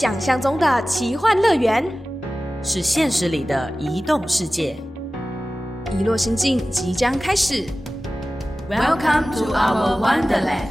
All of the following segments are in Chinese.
想象中的奇幻乐园，是现实里的移动世界。遗落心境即将开始。Welcome to our Wonderland.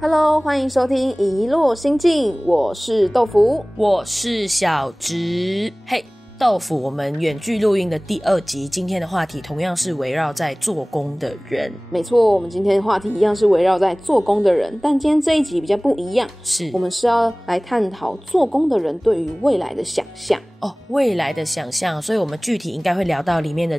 Hello，欢迎收听《遗落心境》，我是豆腐。我是小植，嘿，豆腐，我们远距录音的第二集，今天的话题同样是围绕在做工的人，没错，我们今天的话题一样是围绕在做工的人，但今天这一集比较不一样，是我们是要来探讨做工的人对于未来的想象。哦未来的想象，所以我们具体应该会聊到里面的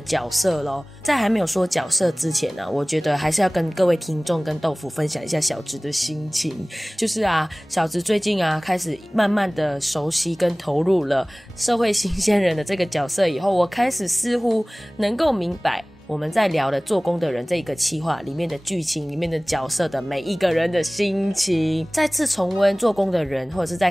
角色喽。在还没有说角色之前呢、我觉得还是要跟各位听众跟豆腐分享一下小植的心情，就是啊，小植最近啊开始慢慢的熟悉跟投入了社会新鲜人的这个角色以后，我开始似乎能够明白。我们在聊的做工的人这一个企划里面的剧情里面的角色的每一个人的心情，再次重温做工的人，或者是在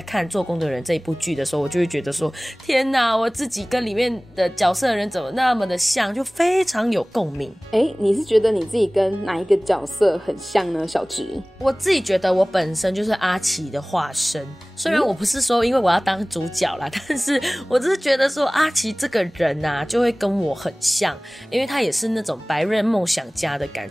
看做工的人这一部剧的时候，我就会觉得说：天哪，我自己跟里面的角色的人怎么那么的像，就非常有共鸣。哎，你是觉得你自己跟哪一个角色很像呢？小植？我自己觉得我本身就是阿奇的化身，虽然我不是说因为我要当主角啦，但是我只是觉得说阿奇这个人呐、就会跟我很像，因为他也是那种白日梦想家的感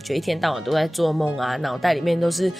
觉，一天到晚都在做梦啊，脑袋里面都是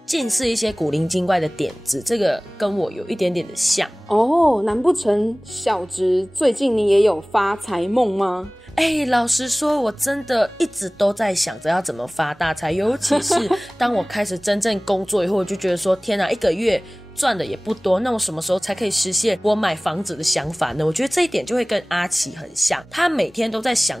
尽是一些古灵精怪的点子，这个跟我有一点点的像。哦，难不成小植最近你也有发财梦吗？哎、老实说，我真的一直都在想着要怎么发大财，尤其是当我开始真正工作以后，我就觉得说，天哪，一个月赚的也不多，那我什么时候才可以实现我买房子的想法呢？我觉得这一点就会跟阿奇很像，他每天都在想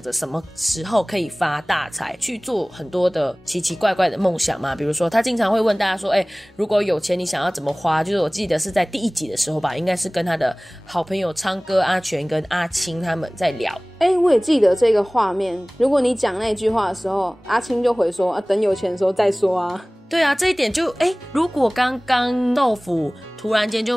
着什么时候可以发大财，去做很多的奇奇怪怪的梦想嘛。比如说，他经常会问大家说，哎、如果有钱，你想要怎么花？就是我记得是在第一集的时候吧，应该是跟他的好朋友昌哥、阿全跟阿青他们在聊。哎，我也记得这个画面。如果你讲那句话的时候，阿青就回说：“啊，等有钱的时候再说啊。对啊，这一点就哎，如果刚刚豆腐突然间就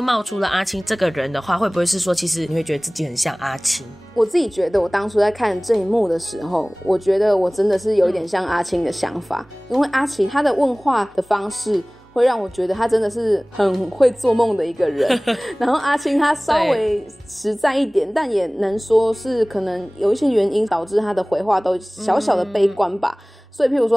冒出了阿青这个人的话，会不会是说，其实你会觉得自己很像阿青？”我自己觉得，我当初在看这一幕的时候，我觉得我真的是有一点像阿青的想法，因为阿青他的问话的方式。会让我觉得他真的是很会做梦的一个人，然后阿青他稍微实在一点，但也能说是可能有一些原因导致他的回话都小小的悲观吧。所以，譬如说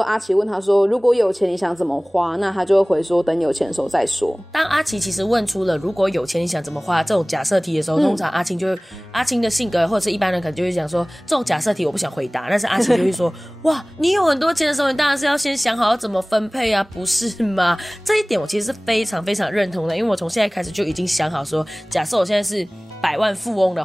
阿奇问他说：“如果有钱，你想怎么花？”那他就会回说：“等有钱的时候再说。当阿奇其实问出了如果有钱你想怎么花这种假设题的时候，通常阿青就会阿青的性格或者是一般人可能就会讲说这种假设题我不想回答，但是阿青就会说哇，你有很多钱的时候，你当然是要先想好要怎么分配啊，不是吗？这一点我其实是非常非常认同的，因为我从现在开始就已经想好说，假设我现在是。百万富翁的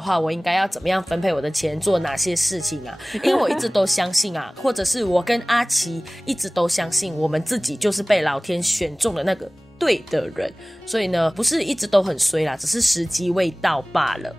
话，我应该要怎么样分配我的钱，做哪些事情啊？因为我一直都相信啊，或者是我跟阿奇一直都相信，我们自己就是被老天选中的那个对的人，所以呢，不是一直都很衰啦，只是时机未到罢了。”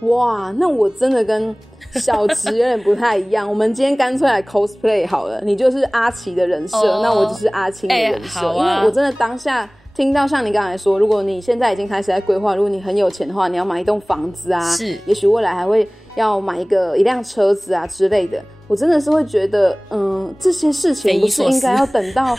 哇，那我真的跟小植有点不太一样。我们今天干脆来 cosplay 好了，你就是阿奇的人设，哦那我就是阿青的人设，因为我真的当下。听到像你刚才说，如果你现在已经开始在规划，如果你很有钱的话，你要买一栋房子啊，是也许未来还会要买一个一辆车子啊之类的。我真的是会觉得，嗯，这些事情不是应该要等到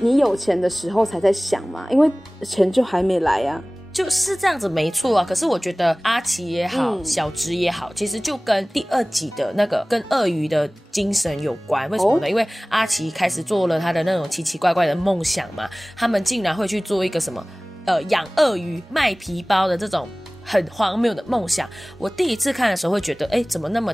你有钱的时候才在想吗？因为钱就还没来啊。就是这样子，没错啊。可是我觉得阿奇也好，嗯小植也好，其实就跟第二集的那个跟鳄鱼的精神有关。为什么呢？哦因为阿奇开始做了他的那种奇奇怪怪的梦想嘛，他们竟然会去做一个什么呃养鳄鱼卖皮包的这种。很荒谬的梦想，我第一次看的时候会觉得，哎、怎么那么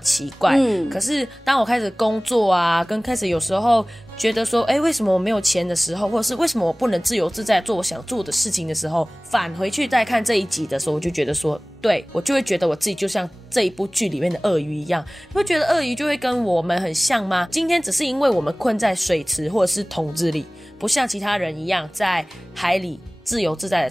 奇怪？嗯可是当我开始工作啊，跟开始有时候觉得说，哎、为什么我没有钱的时候，或者是为什么我不能自由自在做我想做的事情的时候，返回去再看这一集的时候，我就觉得说，对我就会觉得我自己就像这一部剧里面的鳄鱼一样，你会觉得鳄鱼就会跟我们很像吗？今天只是因为我们困在水池或者是桶子里，不像其他人一样在海里。自由自在的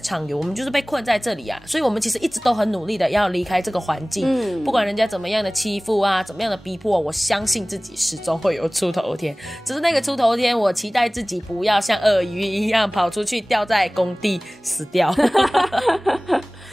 畅游，我们就是被困在这里啊，所以我们其实一直都很努力的要离开这个环境，嗯不管人家怎么样的欺负啊，怎么样的逼迫，我相信自己始终会有出头天。只是那个出头天，我期待自己不要像鳄鱼一样跑出去掉在工地死掉。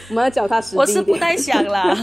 我们要脚踏实地我。是不太想啦，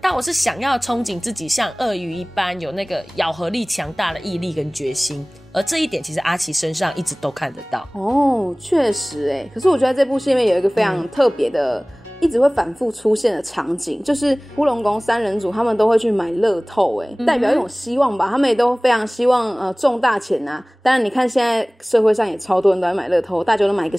但我是想要憧憬自己像鳄鱼一般有那个咬合力强大的毅力跟决心。而这一点其实阿奇身上一直都看得到。哦，确实哎，可是我觉得这部戏里面有一个非常特别的一直会反复出现的场景，就是乌龙宫三人组他们都会去买乐透，哎，代表一种希望吧。他们也都非常希望呃中大钱呐。当然，你看现在社会上也超多人都在买乐透，大家都买一个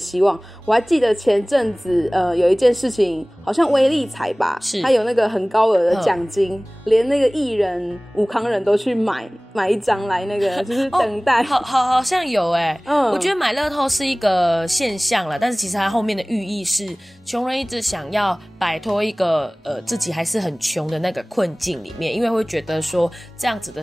希望。我还记得前阵子呃有一件事情，好像威力彩吧，是他有那个很高额的奖金，连那个艺人武康人都去买买一张来那个 就是等待。好好好像有哎，嗯，我觉得买乐透是一个现象了，但是其实它后面的寓意是。穷人一直想要摆脱一个呃自己还是很穷的那个困境里面，因为会觉得说这样子的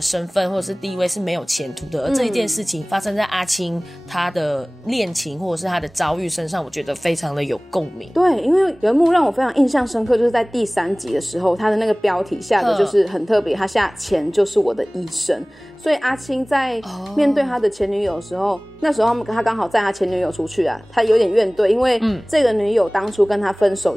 身份或者是地位是没有前途的。而这一件事情发生在阿青他的恋情或者是他的遭遇身上，我觉得非常的有共鸣。对，因为有一幕让我非常印象深刻，就是在第三集的时候，他的那个标题下的就是很特别，他下钱就是我的医生。所以阿青在面对他的前女友的时候，那时候他们他刚好载他前女友出去啊，他有点怨怼，因为这个女友当初跟他分手，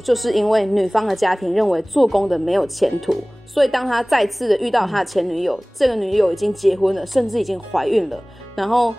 就是因为女方的家庭认为做工的没有前途，所以当他再次的遇到他的前女友，这个女友已经结婚了，甚至已经怀孕了，然后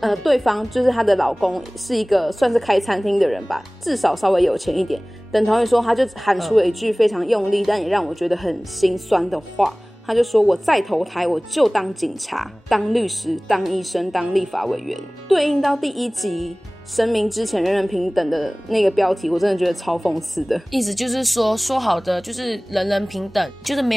呃，对方就是她的老公是一个算是开餐厅的人吧，至少稍微有钱一点，等同于说他就喊出了一句非常用力，但也让我觉得很心酸的话。他就说：“我再投胎，我就当警察、当律师、当医生、当立法委员。”对应到第一集“声明之前人人平等”的那个标题，我真的觉得超讽刺的。意思就是说，说好的就是人人平等，就是没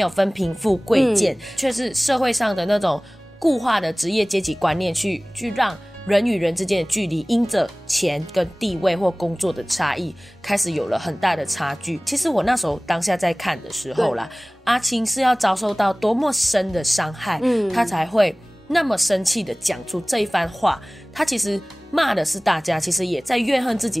有分贫富贵贱，却是社会上的那种固化的职业阶级观念，去去让。人与人之间的距离，因着钱跟地位或工作的差异，开始有了很大的差距。其实我那时候当下在看的时候啦，阿青是要遭受到多么深的伤害，嗯他才会那么生气的讲出这一番话。他其实。骂的是大家，其实也在怨恨自己，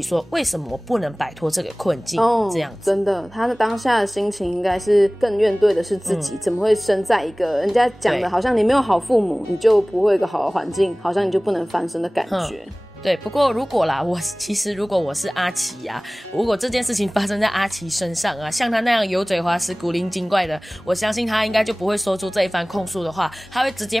说为什么不能摆脱这个困境？这样真的，他的当下的心情应该是更怨对的是自己，怎么会生在一个人家讲的好像你没有好父母，你就不会有一个好的环境，好像你就不能翻身的感觉。对，不过如果啦，我其实如果我是阿奇呀，如果这件事情发生在阿奇身上啊，像他那样油嘴滑舌、古灵精怪的，我相信他应该就不会说出这一番控诉的话，他会直接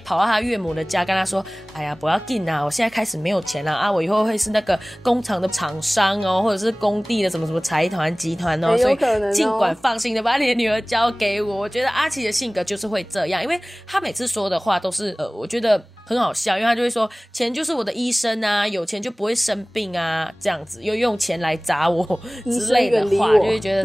跑到他岳母的家，跟他说：“哎呀，不要进啊，我现在开始没有钱了啊，我以后会是那个工厂的厂商哦，或者是工地的什么什么财团集团哦，所以尽管放心的把你的女儿交给我。”我觉得阿奇的性格就是会这样，因为他每次说的话都是呃，我觉得。很好笑，因为他就会说钱就是我的医生啊，有钱就不会生病啊，这样子又用钱来砸我之类的话，就会觉得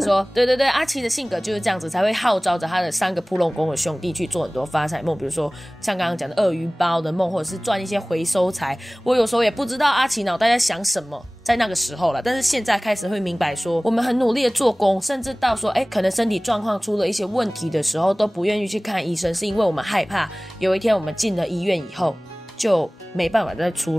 说，对对对，阿奇的性格就是这样子，才会号召着他的三个扑龙宫的兄弟去做很多发财梦，比如说像刚刚讲的鳄鱼包的梦，或者是赚一些回收财。我有时候也不知道阿奇脑袋在想什么。在那个时候了，但是现在开始会明白说，我们很努力的做工，甚至到说，哎，可能身体状况出了一些问题的时候，都不愿意去看医生，是因为我们害怕有一天我们进了医院以后就没办法再出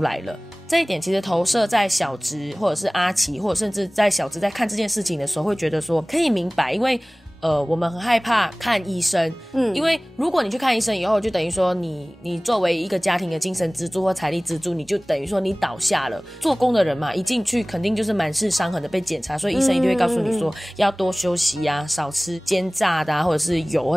来了。这一点其实投射在小植或者是阿奇，或者甚至在小植在看这件事情的时候，会觉得说可以明白，因为。呃，我们很害怕看医生，嗯，因为如果你去看医生以后，就等于说你你作为一个家庭的精神支柱或财力支柱，你就等于说你倒下了。做工的人嘛，一进去肯定就是满是伤痕的被检查，所以医生一定会告诉你说要多休息呀，少吃煎炸的，或者是油或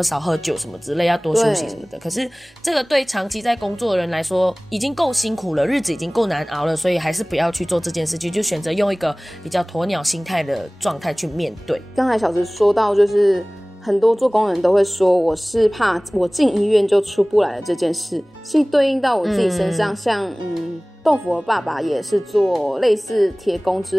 少喝酒什么之类，要多休息什么的。可是这个对长期在工作的人来说已经够辛苦了，日子已经够难熬了，所以还是不要去做这件事情，就选择用一个比较鸵鸟心态的状态去面对。刚才小石说到就是。很多做工人都会说，我是怕我进医院就出不来了这件事，其实对应到我自己身上，像嗯，豆腐的爸爸也是做类似铁工之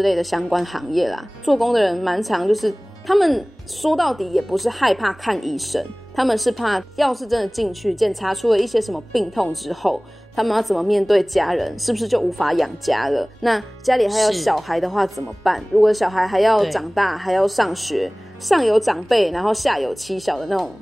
类的相关行业啦。做工的人蛮常就是他们说到底也不是害怕看医生，他们是怕要是真的进去检查出了一些什么病痛之后，他们要怎么面对家人，是不是就无法养家了？那家里还有小孩的话怎么办？如果小孩还要长大，还要上学？上有长辈，然后下有妻小的那种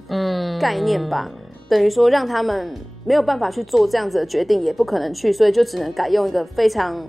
概念吧，等于说让他们没有办法去做这样子的决定，也不可能去，所以就只能改用一个非常。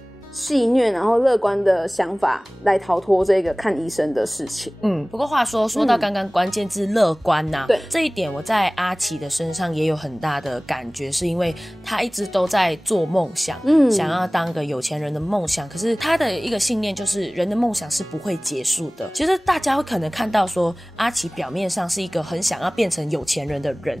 戏谑，然后乐观的想法来逃脱这个看医生的事情。嗯，不过话说说到刚刚关键字乐观呐，对这一点我在阿奇的身上也有很大的感觉，是因为他一直都在做梦想，嗯，想要当个有钱人的梦想。可是他的一个信念就是，人的梦想是不会结束的。其实大家会可能看到说，阿奇表面上是一个很想要变成有钱人的人，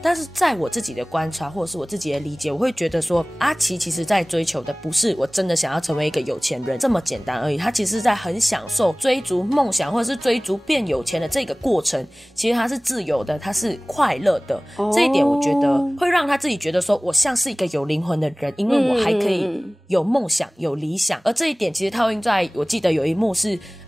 但是在我自己的观察或者是我自己的理解，我会觉得说，阿奇其实在追求的不是我真的想要。成为一个有钱人这么简单而已。他其实在很享受追逐梦想或者是追逐变有钱的这个过程，其实他是自由的，他是快乐的。这一点我觉得会让他自己觉得说，我像是一个有灵魂的人，因为我还可以有梦想、有理想。而这一点其实套用在我记得有一幕是。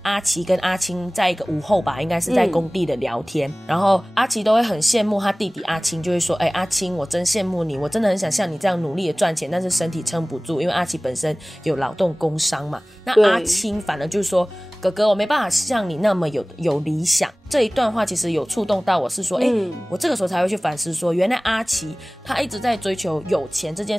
阿奇跟阿青在一个午后吧，应该是在工地的聊天，然后阿奇都会很羡慕他弟弟阿青，就会说：“哎，阿青，我真羡慕你，我真的很想像你这样努力的赚钱，但是身体撑不住，因为阿奇本身有劳动工伤嘛。那阿青反而就是说，哥哥，我没办法像你那么有有理想。这一段话其实有触动到我，是说，哎，我这个时候才会去反思说，原来阿奇他一直在追求有钱这件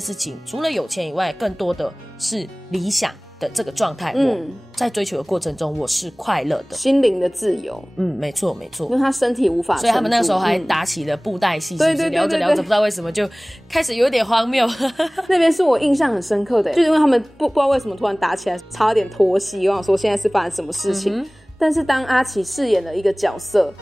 事情，除了有钱以外，更多的是理想。”的这个状态，我在追求的过程中，我是快乐的，心灵的自由。嗯，没错，没错。因为他身体无法，所以他们那时候还打起了布袋戏，对对聊着聊着，不知道为什么就开始有点荒谬。那边是我印象很深刻的，就是因为他们不不知道为什么突然打起来，差点脱戏。我想说现在是发生什么事情？但是当阿奇饰演了一个角色。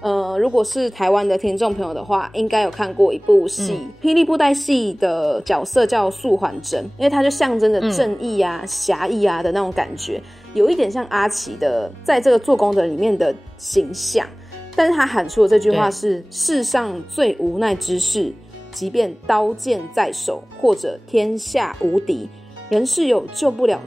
呃，如果是台湾的听众朋友的话，应该有看过一部戏，《霹雳布袋戏》的角色叫素环真，因为它就象征着正义啊、侠义啊的那种感觉，有一点像阿奇的在这个做工的里面的形象。但是他喊出的这句话是：世上最无奈之事，即便刀剑在手，或者天下无敌。人是有救不了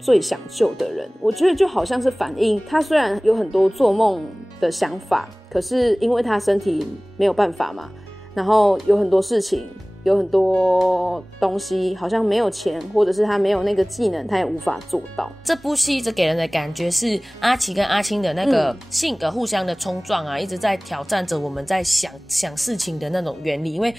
最想救的人，我觉得就好像是反映他虽然有很多做梦的想法，可是因为他身体没有办法嘛，然后有很多事情。有很多东西好像没有钱，或者是他没有那个技能，他也无法做到。这部戏一直给人的感觉是阿奇跟阿青的那个性格互相的冲撞啊，一直在挑战着我们在想想事情的那种原理。因为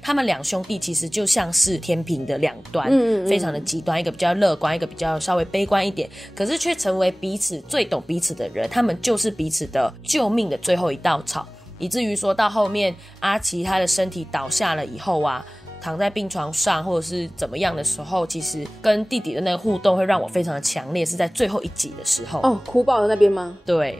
他们两兄弟其实就像是天平的两端，嗯非常的极端，一个比较乐观，一个比较稍微悲观一点，可是却成为彼此最懂彼此的人。他们就是彼此的救命的最后一道草，以至于说到后面阿奇他的身体倒下了以后啊。躺在病床上，或者是怎么样的时候，其实跟弟弟的那个互动会让我非常的强烈，是在最后一集的时候。哦，哭爆的那边吗？对，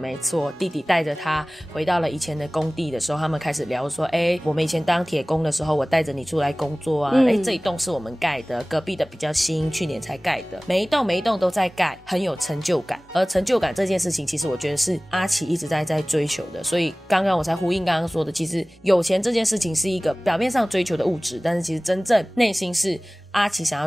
没错。弟弟带着他回到了以前的工地的时候，他们开始聊说：“哎，我们以前当铁工的时候，我带着你出来工作啊。哎，这一栋是我们盖的，隔壁的比较新，去年才盖的。每一栋每一栋都在盖，很有成就感。而成就感这件事情，其实我觉得是阿奇一直在在追求的。所以刚刚我才呼应刚刚说的，其实有钱这件事情是一个表面上追求的物质，但是。其实真正内心是阿奇想要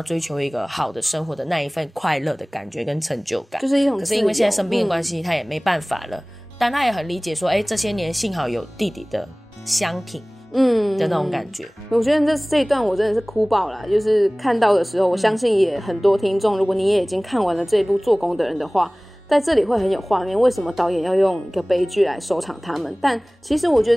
追求一个好的生活的那一份快乐的感觉跟成就感，就是一种。可是因为现在生病的关系，他也没办法了。但他也很理解说，哎，这些年幸好有弟弟的相挺，嗯的那种感觉。我觉得这这一段我真的是哭爆了。就是看到的时候，我相信也很多听众，如果你也已经看完了这一部《做工的人》的话。在这里会很有画面，为什么导演要用一个悲剧来收场他们？但其实我觉得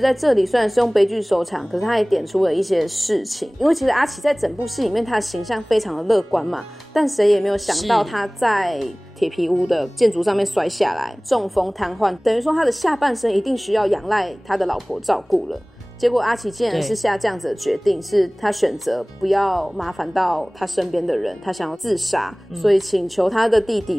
在这里虽然是用悲剧收场，可是他也点出了一些事情。因为其实阿奇在整部戏里面他的形象非常的乐观嘛，但谁也没有想到他在铁皮屋的建筑上面摔下来，中风瘫痪，等于说他的下半身一定需要仰赖他的老婆照顾了。结果阿奇竟然是下这样子的决定，是他选择不要麻烦到他身边的人，他想要自杀，所以请求他的弟弟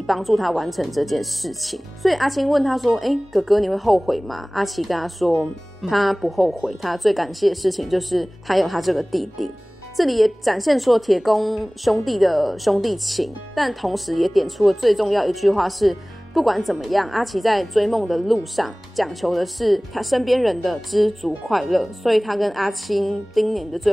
帮助他完成这件事情。所以阿青问他说：“哎，哥哥，你会后悔吗？”阿奇跟他说：“他不后悔，他最感谢的事情就是他有他这个弟弟。”这里也展现出了铁工兄弟的兄弟情，但同时也点出了最重要一句话是。不管怎么样，阿奇在追梦的路上讲求的是他身边人的知足快乐，所以他跟阿青叮咛的最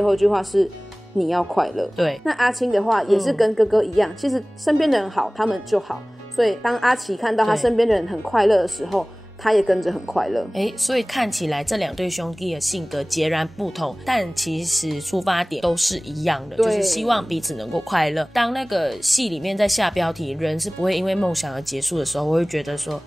后一句话是：你要快乐。对，那阿青的话也是跟哥哥一样，其实身边的人好，他们就好。所以当阿奇看到他身边的人很快乐的时候。他也跟着很快乐，哎，所以看起来这两对兄弟的性格截然不同，但其实出发点都是一样的，就是希望彼此能够快乐。当那个戏里面在下标题“人是不会因为梦想而结束”的时候，我会觉得说，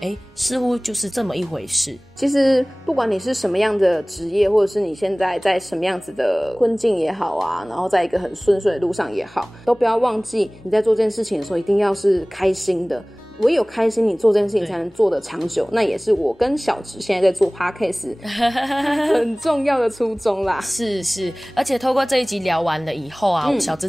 哎，似乎就是这么一回事。其实不管你是什么样的职业，或者是你现在在什么样子的困境也好啊，然后在一个很顺遂的路上也好，都不要忘记你在做这件事情的时候，一定要是开心的。唯有开心，你做这件事情才能做得长久。那也是我跟小直现在在做 podcast 很重要的初衷啦。是是，而且透过这一集聊完了以后啊，小直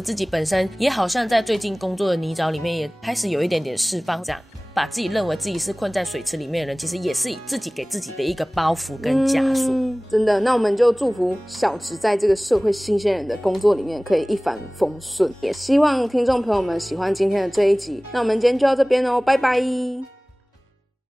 自己本身也好像在最近工作的泥沼里面也开始有一点点释放，这样。把自己认为自己是困在水池里面的人，其实也是自己给自己的一个包袱跟枷锁。真的，那我们就祝福小池在这个社会新鲜人的工作里面可以一帆风顺，也希望听众朋友们喜欢今天的这一集。那我们今天就到这边哦，拜拜。